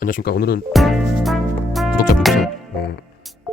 안녕하십니까. 오늘은 구독자분께서 어,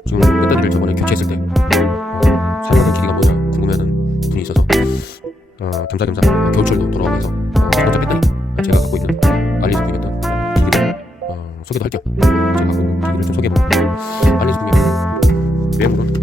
지금 배터리를 저번에 교체했을 때 어, 사용하는 길이가 뭐냐 궁금해하는 분이 있어서 어, 겸사겸사 어, 겨울철도 돌아오고 해서 어, 자동차 배터리 어, 제가 갖고 있는 알리에서 구입했던 기기를 어, 소개도 할겸 제가 갖고 있는 기기를 좀 소개해보고 알리에서 구입한 외모는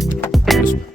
이렇습니다.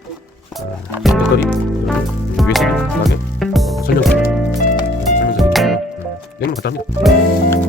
어, 배터리 USB 그 다음에 어, 설명서 설명서. 음, 내용은 간단합니다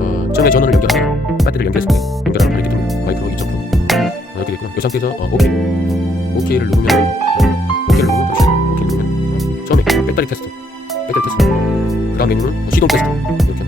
어, 전에 전원을 연결하고 배터리를 연결했을 때 연결하는 이렇게 됩니다. 마이크로 2.0 어, 이렇게 됐고요. 이 상태에서 어, 오케이 오케이를 누르면 어, 오케이를 누르면 다시 오케이 누르면 어, 처음에 배터리 테스트. 배터리 테스트. 그 다음 메뉴는 어, 시동 테스트. 이렇게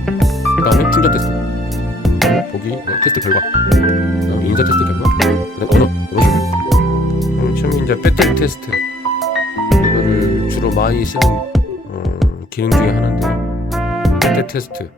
그 다음에 충전 테스트. 보기 어, 테스트 결과. 그 다음에 인자 테스트 결과. 그 다음에 언어. 이런 식으로 음, 처음에 이제 배터리 테스트 많이 쓰는 어, 기능 중에 하나인데 배터리 테스트.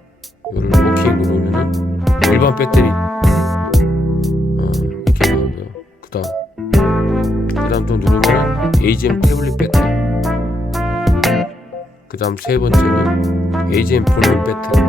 이거를 오케이 누르면은 일반 배터리. 어, 이렇게 나오고요. 그 다음 그 다음 또 누르면 AGM 태블릿 배터리. 그 다음 세 번째는 AGM 볼륨 배터리.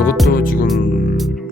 이것도 지금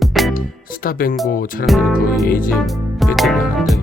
스타뱅고 차량들은 거의 AGM 배터리를 하는데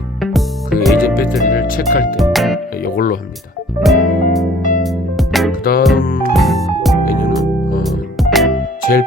그 AGM 배터리를 체크할 때 이걸로 합니다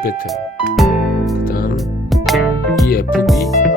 배터리 그 다음 EFB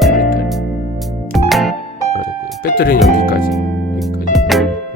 배터리. 배터리는 여기까지 여기까지.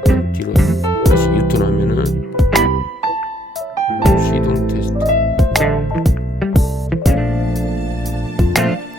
그다음 뒤로 다시 유턴하면은 음, 시동 테스트.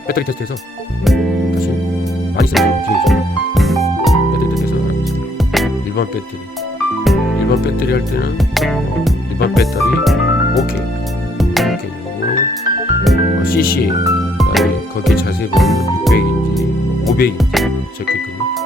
배터리 테스트에서 다시 많이 쓰는 기능이죠 배터리 기능. 일반 배터리. 일반 배터리 할 때는 어, 일반 배터리 오케이 누르고 어, CC 그다음에 거기에 자세히 보면 600인지 500인지 적혀있거든요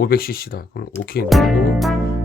500cc다. 그럼 오케이 누르고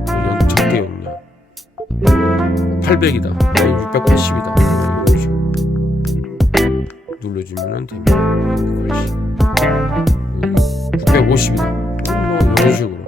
연 적게 용량. 800이다. 680이다. 이런 식으로 눌러주면 됩니다. 훨씬 650이다. 뭐 이런 식으로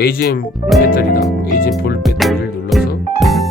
AGM 배터리다 AGM 볼 배터리를 눌러서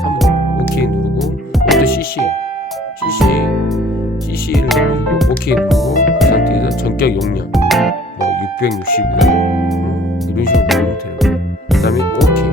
한번 오케이 누르고 이것도 CC CC CC를 누르고 오케이 누르고 그 상태에서 전격 용량 뭐 660이다 어, 이런 식으로 누르면 되는 거예요. 그 다음에 오케이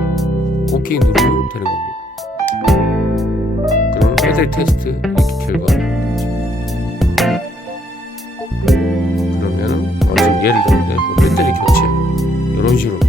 오케이 누르면 되는 겁니다. 그럼 배터리 테스트 이렇게 나오죠 그러면은 어, 지금 예를 들는데 뭐 배터리 교체. 이런 식으로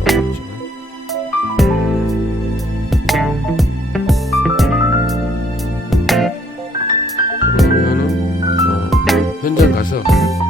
그러면은 어, 현장 가서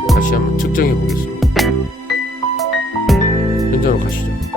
다시 한번 측정해 보겠습니다. 현장으로 가시죠.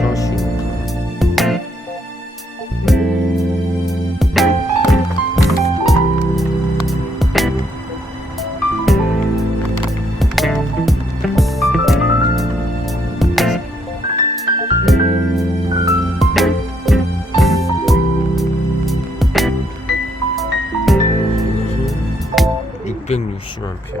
660만 표.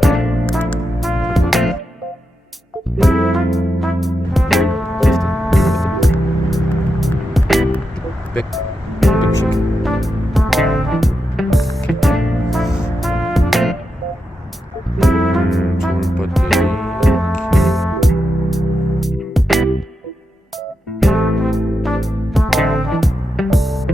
100, 160.